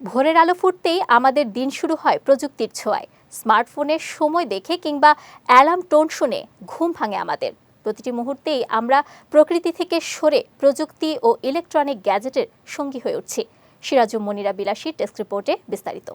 ভোরের আলো ফুটতেই আমাদের দিন শুরু হয় প্রযুক্তির ছোঁয়ায়। স্মার্টফোনে সময় দেখে কিংবা অ্যালার্ম টোন শুনে ঘুম ভাঙে আমাদের। প্রতিটি মুহূর্তেই আমরা প্রকৃতি থেকে সরে প্রযুক্তি ও ইলেকট্রনিক গ্যাজেটের সঙ্গী হয়ে উঠছি। সিরাজু মনিরা বিলাসী টেস্ট রিপোর্টে বিস্তারিত।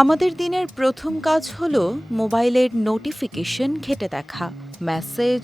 আমাদের দিনের প্রথম কাজ হলো মোবাইলের নোটিফিকেশন ঘেটে দেখা, মেসেজ,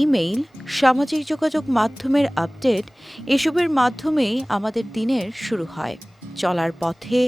ইমেইল, সামাজিক যোগাযোগ মাধ্যমের আপডেট, এসবের মাধ্যমেই আমাদের দিনের শুরু হয়। চলার পথে,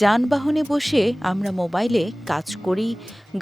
যানবাহনে বসে আমরা মোবাইলে কাজ করি,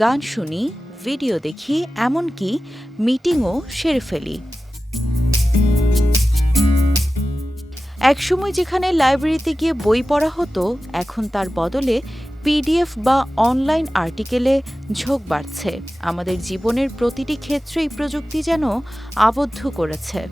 গান শুনি, ভিডিও দেখি, এমনকি মিটিংও সেরে ফেলি। একসময় যেখানে লাইব্রেরিতে গিয়ে বই পড়া হতো, এখন তার বদলে পিডিএফ বা অনলাইন আর্টিকেলে ঝোঁক বাড়ছে। আমাদের জীবনের প্রতিটি ক্ষেত্রেই প্রযুক্তি যেন আবদ্ধ করেছে।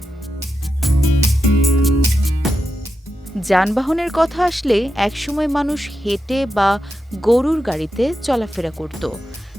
যানবাহনের কথা আসলে একসময় মানুষ হেঁটে বা গরুর গাড়িতে চলাফেরা করত।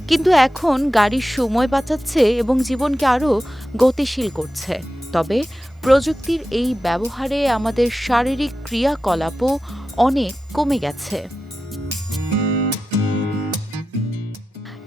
কিন্তু এখন গাড়ির সময় বাঁচাচ্ছে এবং জীবনকে আরও গতিশীল করছে। তবে প্রযুক্তির এই ব্যবহারে আমাদের শারীরিক ক্রিয়াকলাপও অনেক কমে গেছে।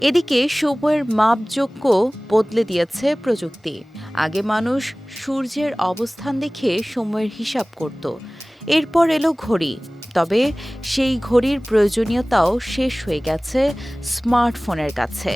এদিকে সময়ের মাপযোগ্য বদলে দিয়েছে প্রযুক্তি। আগে মানুষ সূর্যের অবস্থান দেখে সময়ের হিসাব করত। এরপর এলো ঘড়ি। তবে সেই ঘড়ির প্রয়োজনীয়তাও শেষ হয়ে গেছে স্মার্টফোনের কাছে।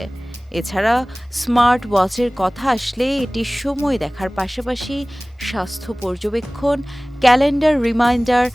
এছাড়া স্মার্ট ওয়াচের কথা আসলে এটি সময় দেখার পাশাপাশি স্বাস্থ্য পর্যবেক্ষণ, ক্যালেন্ডার রিমাইন্ডার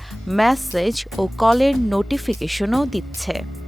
মেসেজ ও কলের নোটিফিকেশনও দিচ্ছে।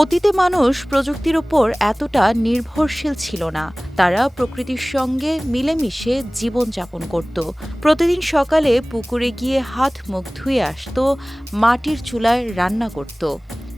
অতীতে মানুষ প্রযুক্তির ওপর এতটা নির্ভরশীল ছিল না। তারা প্রকৃতির সঙ্গে মিলেমিশে জীবনযাপন করত। প্রতিদিন সকালে পুকুরে গিয়ে হাত মুখ ধুয়ে আসতো, মাটির চুলায় রান্না করত।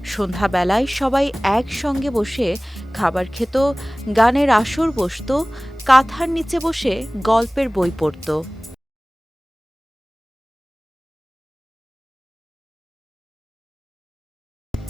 সন্ধ্যাবেলায় সবাই একসঙ্গে বসে খাবার খেত, গানের আসর বসত, কাঁথার নিচে বসে গল্পের বই পড়ত।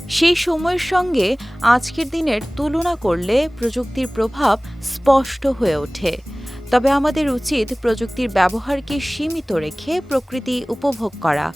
সেই সময়ের সঙ্গে আজকের দিনের তুলনা করলে প্রযুক্তির প্রভাব স্পষ্ট হয়ে ওঠে। তবে আমাদের উচিত প্রযুক্তির ব্যবহারকে সীমিত রেখে প্রকৃতি উপভোগ করা।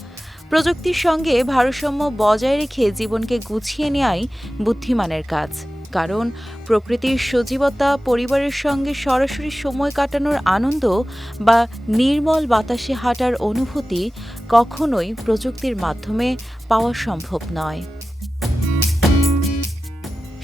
প্রযুক্তির সঙ্গে ভারসাম্য বজায় রেখে জীবনকে গুছিয়ে নেওয়াই বুদ্ধিমানের কাজ। কারণ প্রকৃতির সজীবতা, পরিবারের সঙ্গে সরাসরি সময় কাটানোর আনন্দ বা নির্মল বাতাসে হাঁটার অনুভূতি কখনোই প্রযুক্তির মাধ্যমে পাওয়া সম্ভব নয়।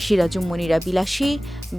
সিরাজুম মনিরা বিলাসী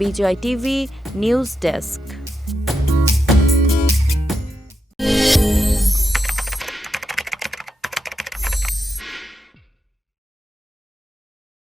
বিজয় টিভি নিউজ ডেস্ক।